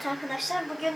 Evet arkadaşlar bugün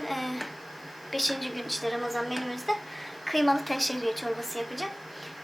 5. gün işte Ramazan menümüzde kıymalı tel şehriye çorbası yapacağım.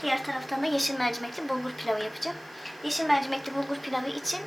Diğer taraftan da yeşil mercimekli bulgur pilavı yapacağım. Yeşil mercimekli bulgur pilavı için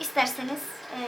isterseniz e,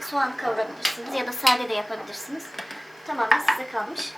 soğan kavurabilirsiniz ya da sade de yapabilirsiniz. Tamamen size kalmış.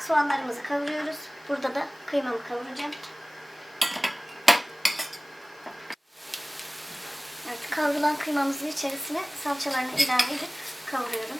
Soğanlarımızı kavuruyoruz. Burada da kıymamı kavuracağım. Evet, kavrulan kıymamızın içerisine salçalarını ilave edip kavuruyorum.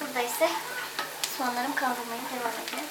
Burada ise soğanlarım kavrulmaya devam ediyor.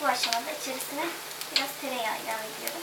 Bu aşamada içerisine biraz tereyağı ilave ediyorum.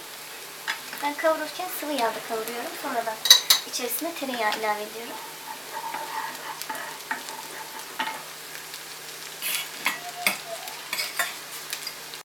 Ben kavururken sıvı yağda kavuruyorum. Sonradan içerisine tereyağı ilave ediyorum.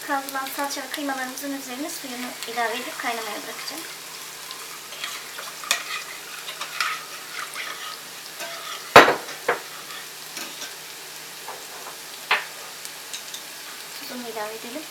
Kavrulan salça ve kıymalarımızın üzerine suyunu ilave edip kaynamaya bırakacağım. Tuzunu ilave edelim.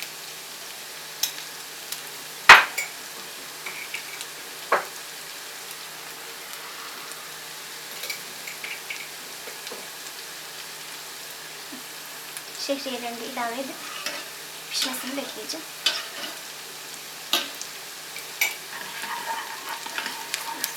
Şehriyelerini de ilave edip pişmesini bekleyeceğim.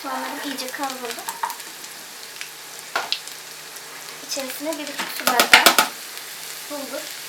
Soğanlarım iyice kavruldu. İçerisine bir buçuk su bardağı bulgur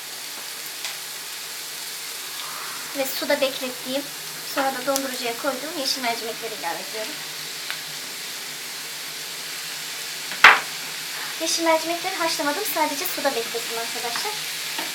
ve suda beklettiğim sonra da dondurucuya koyduğum yeşil mercimekleri ilave ediyorum. Yeşil mercimekleri haşlamadım. Sadece suda beklettim arkadaşlar.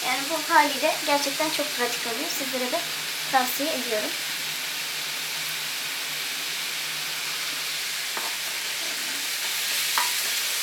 Yani bu haliyle gerçekten çok pratik oluyor. Sizlere de tavsiye ediyorum.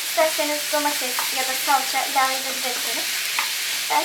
İsterseniz domates ya da salça ilave edebilirsiniz. Ben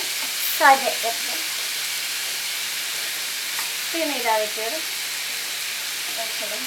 sade yapıyorum. Suyunu ilave ediyorum. Bakalım.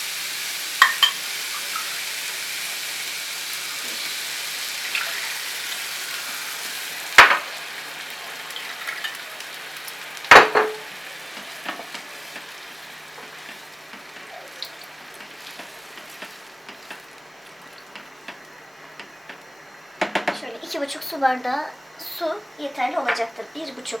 Şöyle iki buçuk su bardağı su yeterli olacaktır. Bir buçuk,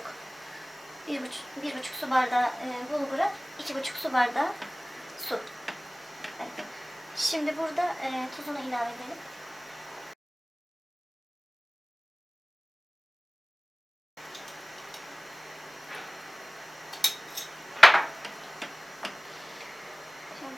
bir buçuk, bir buçuk su bardağı e, bulgura iki buçuk su bardağı su. Evet. Şimdi burada e, tuzunu ilave edelim.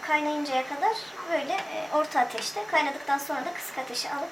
Kaynayıncaya kadar böyle e, orta ateşte kaynadıktan sonra da kısık ateşe alıp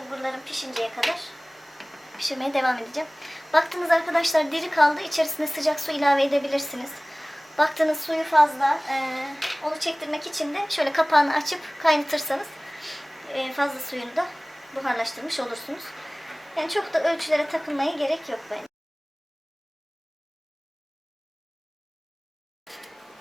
bulgurlarım pişinceye kadar pişirmeye devam edeceğim. Baktınız arkadaşlar diri kaldı. İçerisine sıcak su ilave edebilirsiniz. Baktınız suyu fazla. e, onu çektirmek için de şöyle kapağını açıp kaynatırsanız e, fazla suyunu da buharlaştırmış olursunuz. Yani çok da ölçülere takılmaya gerek yok bence.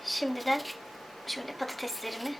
Şimdiden şöyle patateslerimi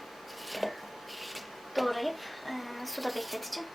doğrayıp e, suda bekleteceğim.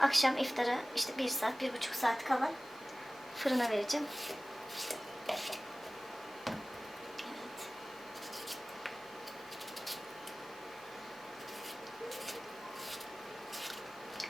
Akşam iftara işte bir saat, bir buçuk saat kala fırına vereceğim. Evet.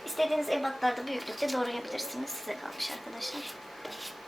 İstediğiniz ebatlarda büyüklükte doğrayabilirsiniz. Size kalmış arkadaşlar.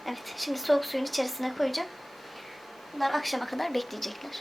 Evet, şimdi soğuk suyun içerisine koyacağım. Bunlar akşama kadar bekleyecekler.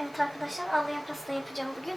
Evet arkadaşlar, avlayan pasta yapacağım bugün.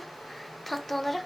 Tatlı olarak.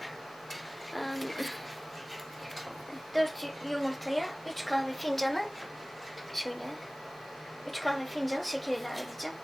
Ee, 4 yumurtaya 3 kahve fincanı şöyle 3 kahve fincanı şeker ilave edeceğim.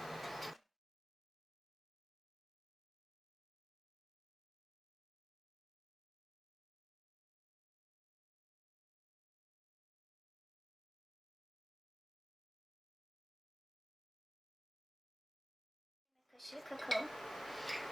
kaşığı kakao.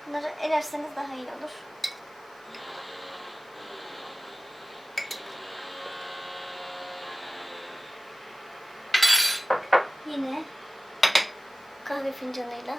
Bunları elerseniz daha iyi olur. Yine kahve fincanıyla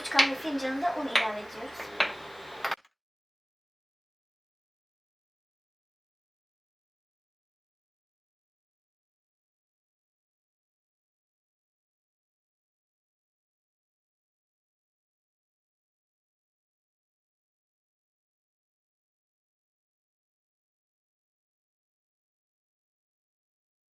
3 kahve fincanı da un ilave ediyoruz.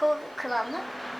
Koyu kıvamlı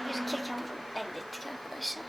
bir kek hamuru elde ettik arkadaşlar.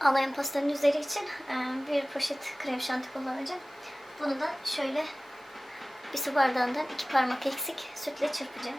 Ağlayan pastanın üzeri için bir poşet krem şanti kullanacağım. Bunu da şöyle bir su bardağından iki parmak eksik sütle çırpacağım.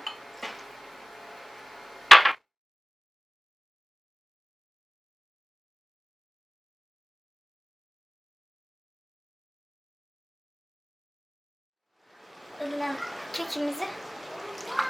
Ilınan kekimizi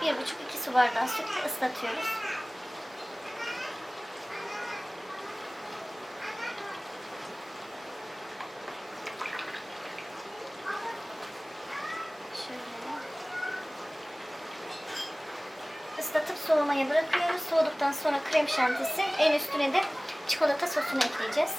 bir buçuk iki su bardağı sütle ıslatıyoruz. Şöyle. Islatıp soğumaya bırakıyoruz. Soğuduktan sonra krem şantisi. En üstüne de çikolata sosunu ekleyeceğiz.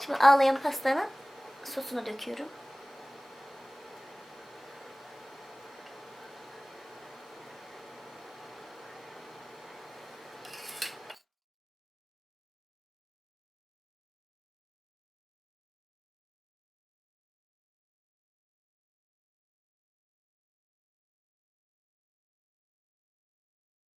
Şimdi ağlayan pastanın sosunu döküyorum.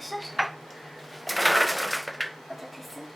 Arkadaşlar patatesin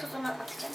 tuzunu atacağım.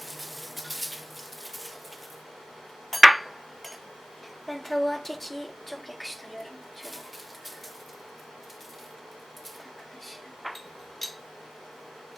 Ben tavuğa keki çok yakıştırıyorum. Şöyle.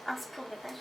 Az pul biber.